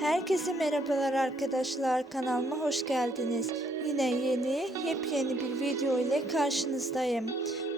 Herkese merhabalar arkadaşlar kanalıma hoş geldiniz. Yine yeni yepyeni bir video ile karşınızdayım.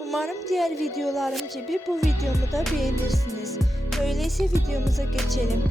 Umarım diğer videolarım gibi bu videomu da beğenirsiniz. Öyleyse videomuza geçelim.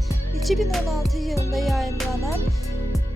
2016 yılında yayınlanan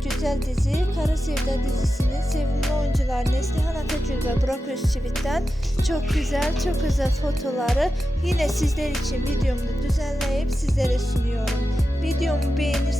güzel dizi Kara Sevda dizisinin sevimli oyuncular Neslihan Atagül ve Burak Özçivit'ten çok güzel çok özel fotoları yine sizler için videomu düzenleyip sizlere sunuyorum. Videomu beğenirseniz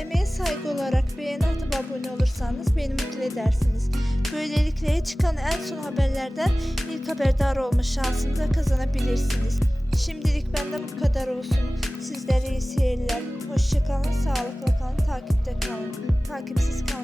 Emeğe saygı olarak beğeni atıp abone olursanız beni mutlu edersiniz. Böylelikle çıkan en son haberlerden ilk haberdar olma şansını da kazanabilirsiniz. Şimdilik benden bu kadar olsun. Sizlere iyi seyirler. Hoşçakalın, sağlıkla kalın, takipte kalın, takipsiz kalın.